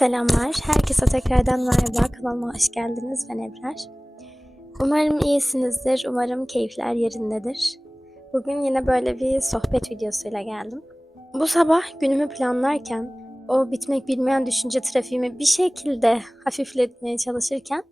Selamlar. Herkese tekrardan merhaba. Kanalıma hoş geldiniz. Ben Ebrar. Umarım iyisinizdir. Umarım keyifler yerindedir. Bugün yine böyle bir sohbet videosuyla geldim. Bu sabah günümü planlarken o bitmek bilmeyen düşünce trafiğimi bir şekilde hafifletmeye çalışırken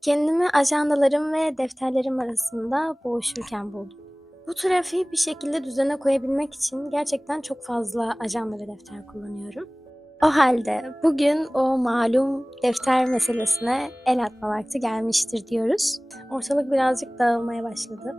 kendimi ajandalarım ve defterlerim arasında boğuşurken buldum. Bu trafiği bir şekilde düzene koyabilmek için gerçekten çok fazla ajanda ve defter kullanıyorum. O halde bugün o malum defter meselesine el atma vakti gelmiştir diyoruz. Ortalık birazcık dağılmaya başladı.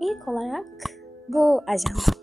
İlk olarak bu ajanda.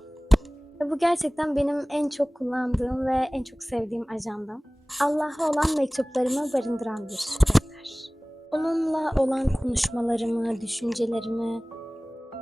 Bu gerçekten benim en çok kullandığım ve en çok sevdiğim ajandam. Allah'a olan mektuplarımı barındıran bir defter. Onunla olan konuşmalarımı, düşüncelerimi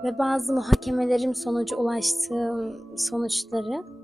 ve bazı muhakemelerim sonucu ulaştığım sonuçları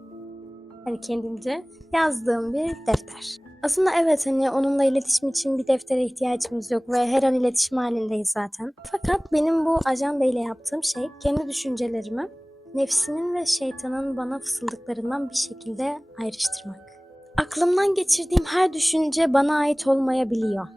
hani kendimce yazdığım bir defter. Aslında evet hani onunla iletişim için bir deftere ihtiyacımız yok ve her an iletişim halindeyiz zaten. Fakat benim bu ajanda ile yaptığım şey kendi düşüncelerimi nefsimin ve şeytanın bana fısıldıklarından bir şekilde ayrıştırmak. Aklımdan geçirdiğim her düşünce bana ait olmayabiliyor.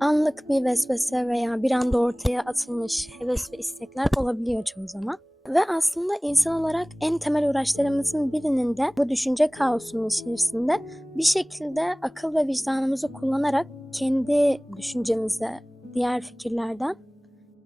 Anlık bir vesvese veya bir anda ortaya atılmış heves ve istekler olabiliyor çoğu zaman. Ve aslında insan olarak en temel uğraşlarımızın birinin de bu düşünce kaosunun içerisinde bir şekilde akıl ve vicdanımızı kullanarak kendi düşüncemizi diğer fikirlerden,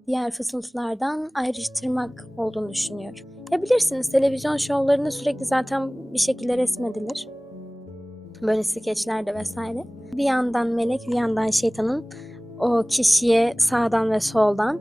diğer fısıltılardan ayrıştırmak olduğunu düşünüyorum. Ya bilirsiniz televizyon şovlarında sürekli zaten bir şekilde resmedilir. Böyle skeçlerde vesaire. Bir yandan melek, bir yandan şeytanın o kişiye sağdan ve soldan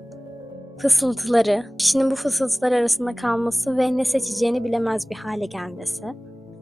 fısıltıları, kişinin bu fısıltılar arasında kalması ve ne seçeceğini bilemez bir hale gelmesi.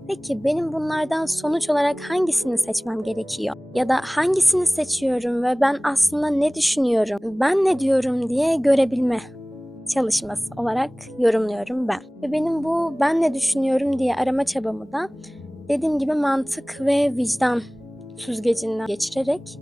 Peki benim bunlardan sonuç olarak hangisini seçmem gerekiyor? Ya da hangisini seçiyorum ve ben aslında ne düşünüyorum, ben ne diyorum diye görebilme çalışması olarak yorumluyorum ben. Ve benim bu ben ne düşünüyorum diye arama çabamı da dediğim gibi mantık ve vicdan süzgecinden geçirerek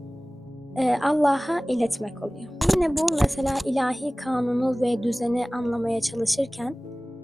e, Allah'a iletmek oluyor. Yine bu mesela ilahi kanunu ve düzeni anlamaya çalışırken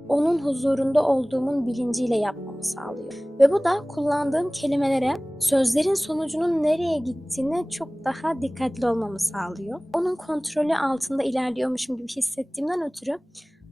onun huzurunda olduğumun bilinciyle yapmamı sağlıyor. Ve bu da kullandığım kelimelere sözlerin sonucunun nereye gittiğine çok daha dikkatli olmamı sağlıyor. Onun kontrolü altında ilerliyormuşum gibi hissettiğimden ötürü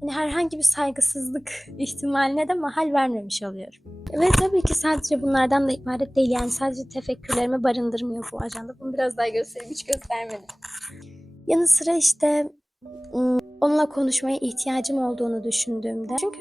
hani herhangi bir saygısızlık ihtimaline de mahal vermemiş oluyorum. Ve tabii ki sadece bunlardan da ibaret değil. Yani sadece tefekkürlerimi barındırmıyor bu ajanda. Bunu biraz daha göstereyim. Hiç göstermedim. Yanı sıra işte ım, onunla konuşmaya ihtiyacım olduğunu düşündüğümde. Çünkü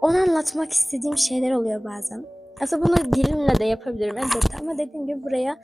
ona anlatmak istediğim şeyler oluyor bazen. Aslında bunu dilimle de yapabilirim elbette ama dediğim gibi buraya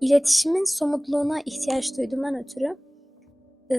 iletişimin somutluğuna ihtiyaç duyduğumdan ötürü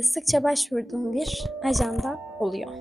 sıkça başvurduğum bir ajanda oluyor.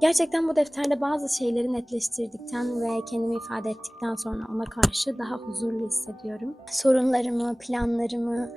Gerçekten bu defterde bazı şeyleri netleştirdikten ve kendimi ifade ettikten sonra ona karşı daha huzurlu hissediyorum. Sorunlarımı, planlarımı,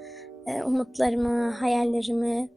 e, umutlarımı, hayallerimi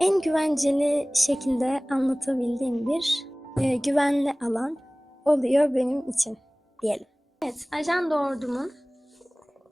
en güvenceli şekilde anlatabildiğim bir e, güvenli alan oluyor benim için diyelim. Evet, ajanda ordumun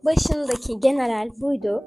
başındaki general buydu.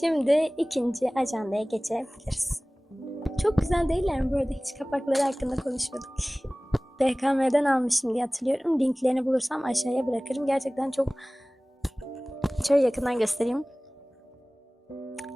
Şimdi ikinci ajandaya geçebiliriz. Çok güzel değiller mi? Bu hiç kapakları hakkında konuşmadık. BKM'den almışım diye hatırlıyorum. Linklerini bulursam aşağıya bırakırım. Gerçekten çok... Şöyle yakından göstereyim.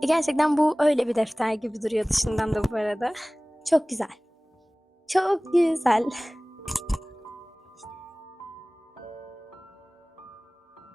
E, Gerçekten bu öyle bir defter gibi duruyor dışından da bu arada. Çok güzel. Çok güzel.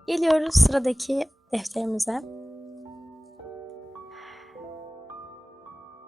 Geliyoruz sıradaki defterimize.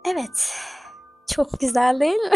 Evet. Çok güzel değil mi?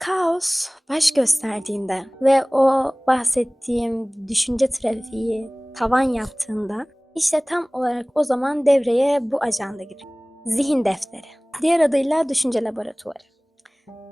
Kaos baş gösterdiğinde ve o bahsettiğim düşünce trafiği tavan yaptığında işte tam olarak o zaman devreye bu ajanda giriyor. Zihin defteri. Diğer adıyla düşünce laboratuvarı.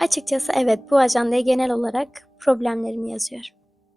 Açıkçası evet bu ajandaya genel olarak problemlerimi yazıyorum.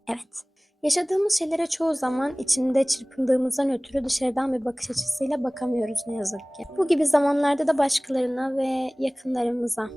Evet. Yaşadığımız şeylere çoğu zaman içinde çırpındığımızdan ötürü dışarıdan bir bakış açısıyla bakamıyoruz ne yazık ki. Bu gibi zamanlarda da başkalarına ve yakınlarımıza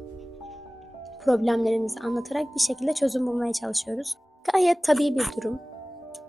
problemlerimizi anlatarak bir şekilde çözüm bulmaya çalışıyoruz. Gayet tabii bir durum.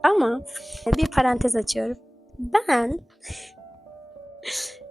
Ama bir parantez açıyorum. Ben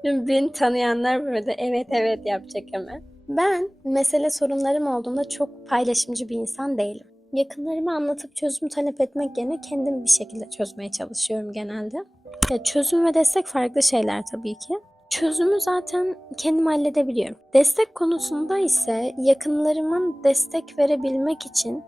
beni tanıyanlar böyle evet evet yapacak hemen. Ben mesele sorunlarım olduğunda çok paylaşımcı bir insan değilim. Yakınlarıma anlatıp çözüm talep etmek yerine kendim bir şekilde çözmeye çalışıyorum genelde. Ya çözüm ve destek farklı şeyler tabii ki. Çözümü zaten kendim halledebiliyorum. Destek konusunda ise yakınlarımın destek verebilmek için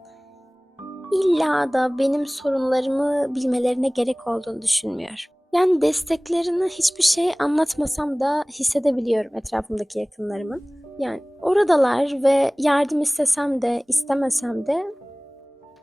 illa da benim sorunlarımı bilmelerine gerek olduğunu düşünmüyorum. Yani desteklerini hiçbir şey anlatmasam da hissedebiliyorum etrafımdaki yakınlarımın. Yani oradalar ve yardım istesem de istemesem de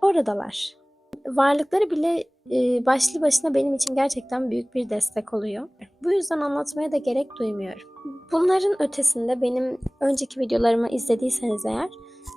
oradalar. Varlıkları bile e, başlı başına benim için gerçekten büyük bir destek oluyor. Bu yüzden anlatmaya da gerek duymuyorum. Bunların ötesinde benim önceki videolarımı izlediyseniz eğer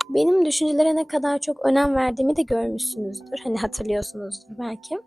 benim düşüncelere ne kadar çok önem verdiğimi de görmüşsünüzdür. Hani hatırlıyorsunuzdur belki.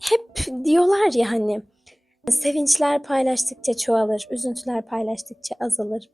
Hep diyorlar ya hani sevinçler paylaştıkça çoğalır, üzüntüler paylaştıkça azalır.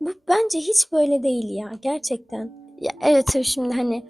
Bu bence hiç böyle değil ya gerçekten. Ya evet şimdi hani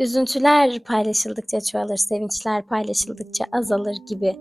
üzüntüler paylaşıldıkça çoğalır, sevinçler paylaşıldıkça azalır gibi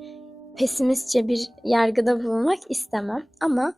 pesimistçe bir yargıda bulunmak istemem ama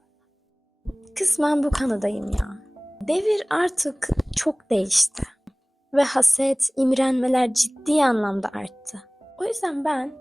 kısmen bu kanadayım ya. Devir artık çok değişti ve haset, imrenmeler ciddi anlamda arttı. O yüzden ben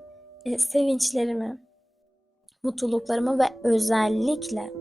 e, sevinçlerimi, mutluluklarımı ve özellikle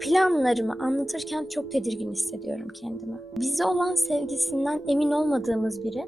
planlarımı anlatırken çok tedirgin hissediyorum kendimi. Bize olan sevgisinden emin olmadığımız biri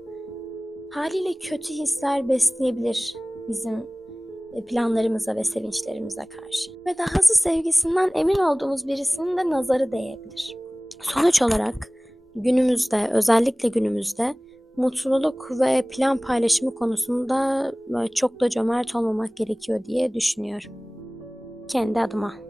haliyle kötü hisler besleyebilir bizim e, planlarımıza ve sevinçlerimize karşı. Ve dahası sevgisinden emin olduğumuz birisinin de nazarı değebilir. Sonuç olarak günümüzde, özellikle günümüzde mutluluk ve plan paylaşımı konusunda böyle çok da cömert olmamak gerekiyor diye düşünüyorum. Kendi adıma.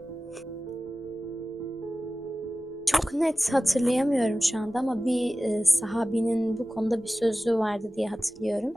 Net hatırlayamıyorum şu anda ama bir e, sahabinin bu konuda bir sözü vardı diye hatırlıyorum.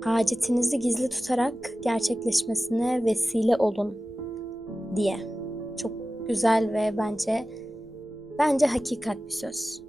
Hacetinizi gizli tutarak gerçekleşmesine vesile olun diye. Çok güzel ve bence bence hakikat bir söz.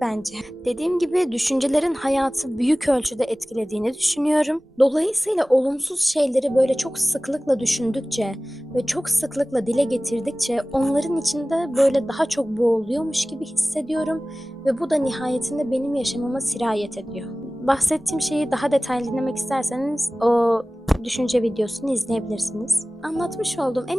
Bence. Dediğim gibi düşüncelerin hayatı büyük ölçüde etkilediğini düşünüyorum. Dolayısıyla olumsuz şeyleri böyle çok sıklıkla düşündükçe ve çok sıklıkla dile getirdikçe onların içinde böyle daha çok boğuluyormuş gibi hissediyorum ve bu da nihayetinde benim yaşamama sirayet ediyor. Bahsettiğim şeyi daha detaylı dinlemek isterseniz o düşünce videosunu izleyebilirsiniz. Anlatmış olduğum en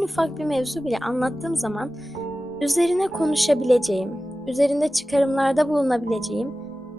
ufak bir mevzu bile anlattığım zaman üzerine konuşabileceğim, üzerinde çıkarımlarda bulunabileceğim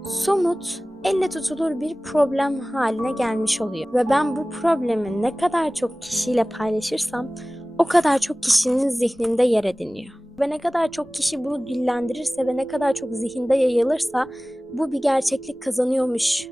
somut, elle tutulur bir problem haline gelmiş oluyor. Ve ben bu problemi ne kadar çok kişiyle paylaşırsam o kadar çok kişinin zihninde yer ediniyor. Ve ne kadar çok kişi bunu dillendirirse ve ne kadar çok zihinde yayılırsa bu bir gerçeklik kazanıyormuş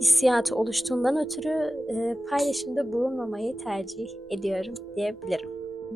hissiyatı oluştuğundan ötürü e, paylaşımda bulunmamayı tercih ediyorum diyebilirim.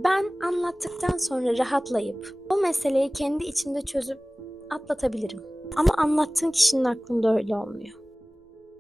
Ben anlattıktan sonra rahatlayıp o meseleyi kendi içimde çözüp atlatabilirim. Ama anlattığın kişinin aklında öyle olmuyor.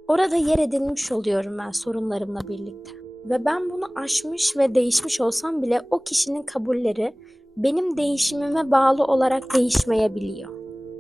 Orada yer edinmiş oluyorum ben sorunlarımla birlikte. Ve ben bunu aşmış ve değişmiş olsam bile o kişinin kabulleri benim değişimime bağlı olarak değişmeyebiliyor.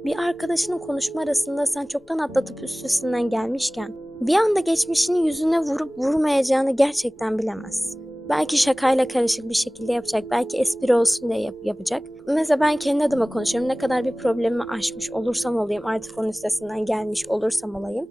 Bir arkadaşının konuşma arasında sen çoktan atlatıp üstesinden gelmişken bir anda geçmişini yüzüne vurup vurmayacağını gerçekten bilemezsin. Belki şakayla karışık bir şekilde yapacak, belki espri olsun diye yap- yapacak. Mesela ben kendi adıma konuşuyorum. Ne kadar bir problemimi aşmış olursam olayım, artık onun üstesinden gelmiş olursam olayım.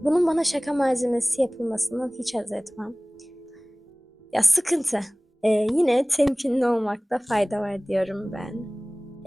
Bunun bana şaka malzemesi yapılmasından hiç haz etmem. Ya sıkıntı. Ee, yine temkinli olmakta fayda var diyorum ben.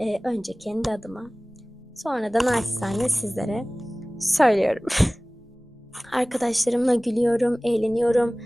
Ee, önce kendi adıma. Sonra da naçizane sizlere söylüyorum. Arkadaşlarımla gülüyorum, eğleniyorum.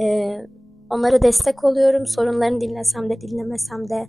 Ee, onlara destek oluyorum. Sorunlarını dinlesem de dinlemesem de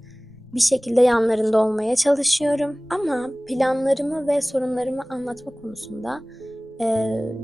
bir şekilde yanlarında olmaya çalışıyorum. Ama planlarımı ve sorunlarımı anlatma konusunda e,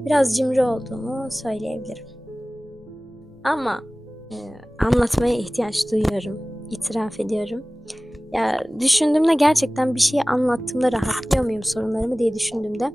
biraz cimri olduğumu söyleyebilirim. Ama e, anlatmaya ihtiyaç duyuyorum, itiraf ediyorum. Ya düşündüğümde gerçekten bir şeyi anlattığımda rahatlıyor muyum sorunlarımı diye düşündüğümde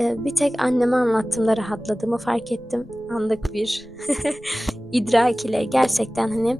e, bir tek anneme anlattığımda rahatladığımı fark ettim. Anlık bir idrak ile gerçekten hani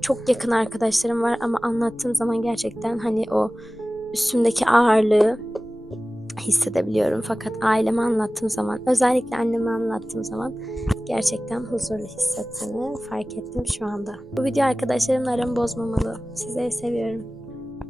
çok yakın arkadaşlarım var ama anlattığım zaman gerçekten hani o üstümdeki ağırlığı hissedebiliyorum. Fakat aileme anlattığım zaman, özellikle anneme anlattığım zaman gerçekten huzurlu hissettiğimi fark ettim şu anda. Bu video arkadaşlarımla aramı bozmamalı. Sizleri seviyorum.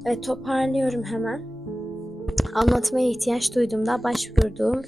Evet toparlıyorum hemen. Anlatmaya ihtiyaç duyduğumda başvurduğum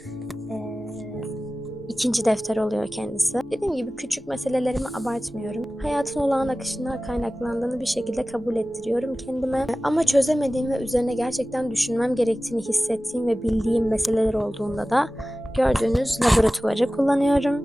ikinci defter oluyor kendisi. Dediğim gibi küçük meselelerimi abartmıyorum. Hayatın olağan akışından kaynaklandığını bir şekilde kabul ettiriyorum kendime. Ama çözemediğim ve üzerine gerçekten düşünmem gerektiğini hissettiğim ve bildiğim meseleler olduğunda da gördüğünüz laboratuvarı kullanıyorum.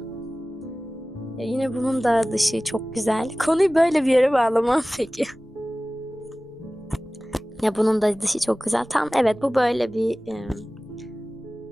Ya yine bunun da dışı çok güzel. Konuyu böyle bir yere bağlamam peki. Ya bunun da dışı çok güzel. Tam evet bu böyle bir e,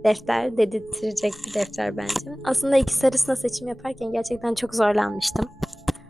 defter dedirtecek bir defter bence. Aslında ikisi arasında seçim yaparken gerçekten çok zorlanmıştım.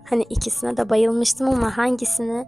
Hani ikisine de bayılmıştım ama hangisini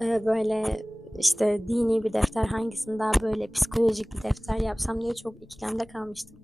e, böyle işte dini bir defter hangisini daha böyle psikolojik bir defter yapsam diye çok ikilemde kalmıştım.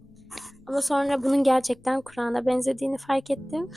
Ama sonra bunun gerçekten Kur'an'a benzediğini fark ettim.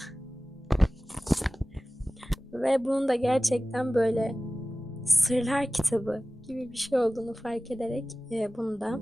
Ve bunun da gerçekten böyle sırlar kitabı gibi bir şey olduğunu fark ederek e, bunu da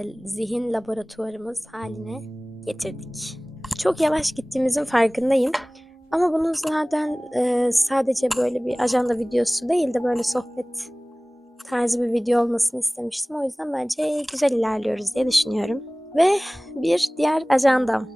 e, zihin laboratuvarımız haline getirdik. Çok yavaş gittiğimizin farkındayım. Ama bunun zaten e, sadece böyle bir ajanda videosu değil de böyle sohbet tarzı bir video olmasını istemiştim. O yüzden bence güzel ilerliyoruz diye düşünüyorum. Ve bir diğer ajandam.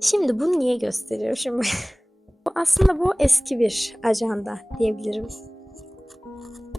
Şimdi bunu niye gösteriyorum şimdi? Bu aslında bu eski bir ajanda diyebilirim.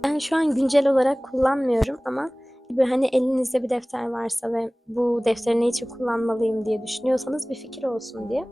Ben şu an güncel olarak kullanmıyorum ama gibi hani elinizde bir defter varsa ve bu defteri ne için kullanmalıyım diye düşünüyorsanız bir fikir olsun diye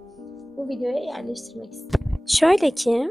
bu videoya yerleştirmek istedim. Şöyle ki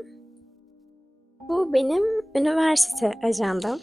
bu benim üniversite ajandam.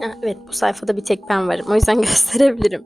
Ha, evet bu sayfada bir tek ben varım o yüzden gösterebilirim.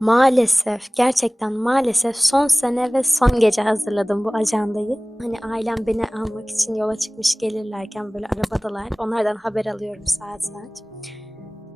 Maalesef, gerçekten maalesef son sene ve son gece hazırladım bu ajandayı. Hani ailem beni almak için yola çıkmış gelirlerken böyle arabadalar. Onlardan haber alıyorum saat saat.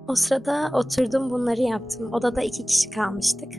O sırada oturdum bunları yaptım. Odada iki kişi kalmıştık.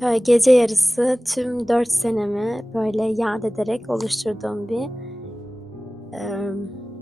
Böyle gece yarısı tüm dört senemi böyle yad ederek oluşturduğum bir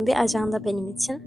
bir ajanda benim için.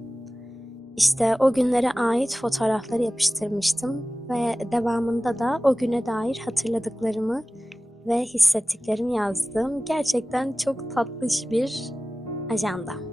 İşte o günlere ait fotoğrafları yapıştırmıştım ve devamında da o güne dair hatırladıklarımı ve hissettiklerimi yazdığım gerçekten çok tatlış bir ajanda.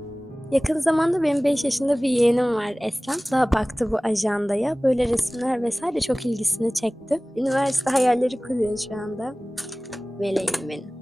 Yakın zamanda benim 5 yaşında bir yeğenim var Eslem. Daha baktı bu ajandaya. Böyle resimler vesaire çok ilgisini çekti. Üniversite hayalleri kuruyor şu anda. Meleğim benim.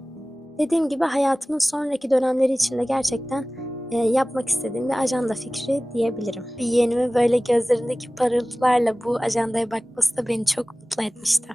Dediğim gibi hayatımın sonraki dönemleri içinde gerçekten e, yapmak istediğim bir ajanda fikri diyebilirim. Bir yeğenimin böyle gözlerindeki parıltılarla bu ajandaya bakması da beni çok mutlu etmişti.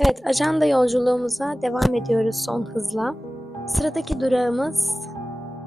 Evet, ajanda yolculuğumuza devam ediyoruz son hızla. Sıradaki durağımız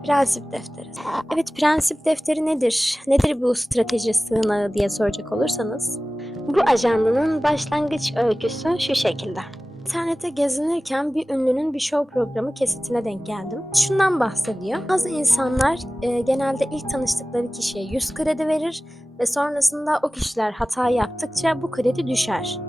prensip defteri. Evet, prensip defteri nedir? Nedir bu strateji sığınağı diye soracak olursanız. Bu ajandanın başlangıç öyküsü şu şekilde. İnternette gezinirken bir ünlünün bir show programı kesitine denk geldim. Şundan bahsediyor. Bazı insanlar e, genelde ilk tanıştıkları kişiye 100 kredi verir ve sonrasında o kişiler hata yaptıkça bu kredi düşer.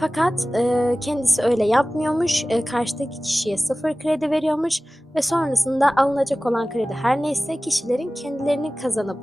Fakat e, kendisi öyle yapmıyormuş, e, karşıdaki kişiye sıfır kredi veriyormuş ve sonrasında alınacak olan kredi her neyse kişilerin kendilerini kazanıp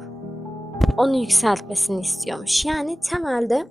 onu yükseltmesini istiyormuş. Yani temelde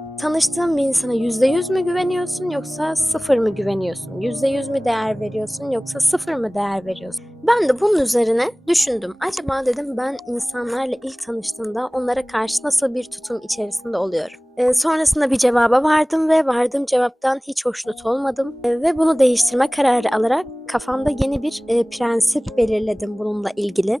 tanıştığın bir insana %100 mü güveniyorsun yoksa sıfır mı güveniyorsun? %100 mü değer veriyorsun yoksa sıfır mı değer veriyorsun? Ben de bunun üzerine düşündüm. Acaba dedim ben insanlarla ilk tanıştığımda onlara karşı nasıl bir tutum içerisinde oluyorum? Ee, sonrasında bir cevaba vardım ve vardığım cevaptan hiç hoşnut olmadım. Ee, ve bunu değiştirme kararı alarak kafamda yeni bir e, prensip belirledim bununla ilgili.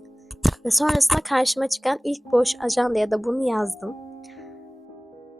Ve sonrasında karşıma çıkan ilk boş ajandaya da bunu yazdım.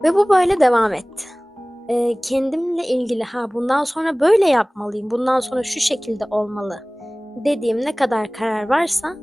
Ve bu böyle devam etti. Ee, kendimle ilgili ha bundan sonra böyle yapmalıyım, bundan sonra şu şekilde olmalı dediğim ne kadar karar varsa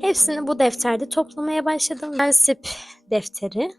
hepsini bu defterde toplamaya başladım. Prensip defteri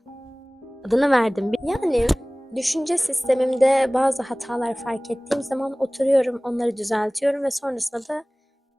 adını verdim. Yani düşünce sistemimde bazı hatalar fark ettiğim zaman oturuyorum, onları düzeltiyorum ve sonrasında da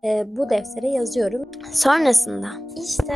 e, bu deftere yazıyorum. Sonrasında işte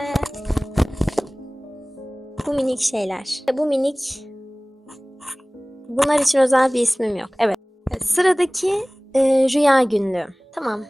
bu minik şeyler. Bu minik bunlar için özel bir ismim yok. Evet. Sıradaki e, rüya günlüğü. Tamam.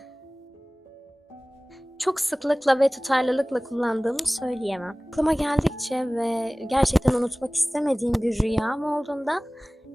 Çok sıklıkla ve tutarlılıkla kullandığımı söyleyemem. Aklıma geldikçe ve gerçekten unutmak istemediğim bir rüyam olduğunda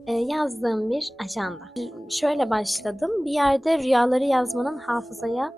e, yazdığım bir ajanda. Şöyle başladım. Bir yerde rüyaları yazmanın hafızaya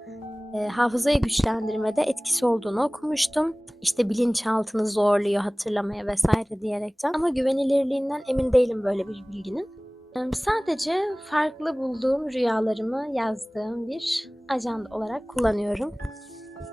e, hafızayı güçlendirmede etkisi olduğunu okumuştum. İşte bilinçaltını zorluyor hatırlamaya vesaire diyerekten. Ama güvenilirliğinden emin değilim böyle bir bilginin. Em, Sadece farklı bulduğum rüyalarımı yazdığım bir ajanda olarak kullanıyorum.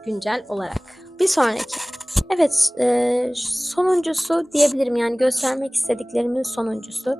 Güncel olarak. Bir sonraki. Evet, e, sonuncusu diyebilirim yani göstermek istediklerimin sonuncusu.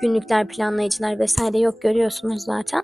Günlükler, planlayıcılar vesaire yok görüyorsunuz zaten.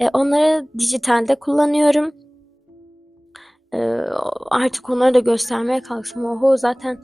E, onları dijitalde kullanıyorum. E, artık onları da göstermeye kalksam oho zaten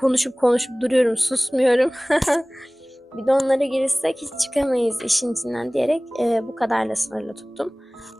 konuşup konuşup duruyorum, susmuyorum. bir de onlara girirsek hiç çıkamayız işin içinden diyerek e, bu kadarla sınırlı tuttum.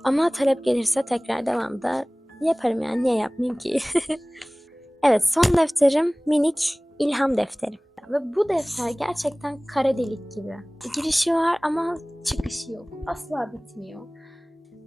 Ama talep gelirse tekrar devamda yaparım yani niye yapmayayım ki? evet son defterim minik ilham defterim. Ve bu defter gerçekten kara delik gibi. Girişi var ama çıkışı yok. Asla bitmiyor.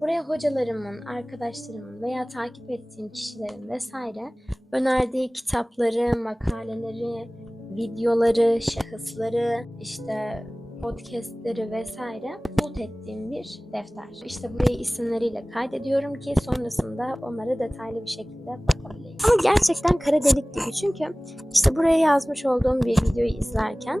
Buraya hocalarımın, arkadaşlarımın veya takip ettiğim kişilerin vesaire önerdiği kitapları, makaleleri, videoları, şahısları, işte podcastleri vesaire not ettiğim bir defter. İşte burayı isimleriyle kaydediyorum ki sonrasında onlara detaylı bir şekilde bakabileyim. Ama gerçekten kara delik gibi çünkü işte buraya yazmış olduğum bir videoyu izlerken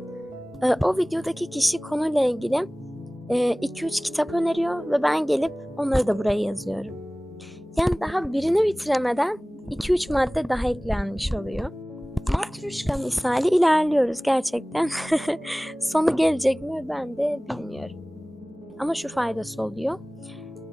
e, o videodaki kişi konuyla ilgili 2-3 kitap öneriyor ve ben gelip onları da buraya yazıyorum. Yani daha birini bitiremeden 2-3 madde daha eklenmiş oluyor. Matruşka misali ilerliyoruz gerçekten. Sonu gelecek mi ben de bilmiyorum. Ama şu faydası oluyor.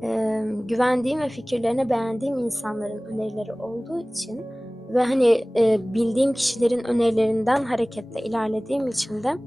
Ee, güvendiğim ve fikirlerini beğendiğim insanların önerileri olduğu için ve hani e, bildiğim kişilerin önerilerinden hareketle ilerlediğim için de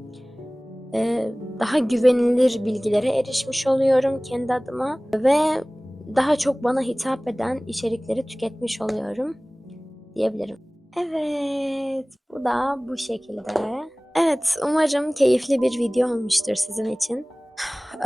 e, daha güvenilir bilgilere erişmiş oluyorum kendi adıma ve daha çok bana hitap eden içerikleri tüketmiş oluyorum diyebilirim. Evet, bu da bu şekilde. Evet, umarım keyifli bir video olmuştur sizin için.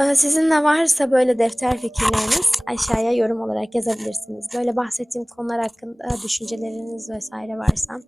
Ee, Sizin de varsa böyle defter fikirleriniz aşağıya yorum olarak yazabilirsiniz. Böyle bahsettiğim konular hakkında düşünceleriniz vesaire varsa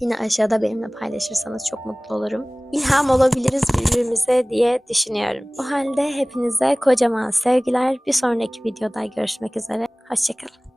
yine aşağıda benimle paylaşırsanız çok mutlu olurum. İlham olabiliriz birbirimize diye düşünüyorum. O halde hepinize kocaman sevgiler. Bir sonraki videoda görüşmek üzere. Hoşçakalın.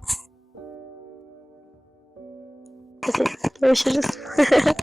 Görüşürüz.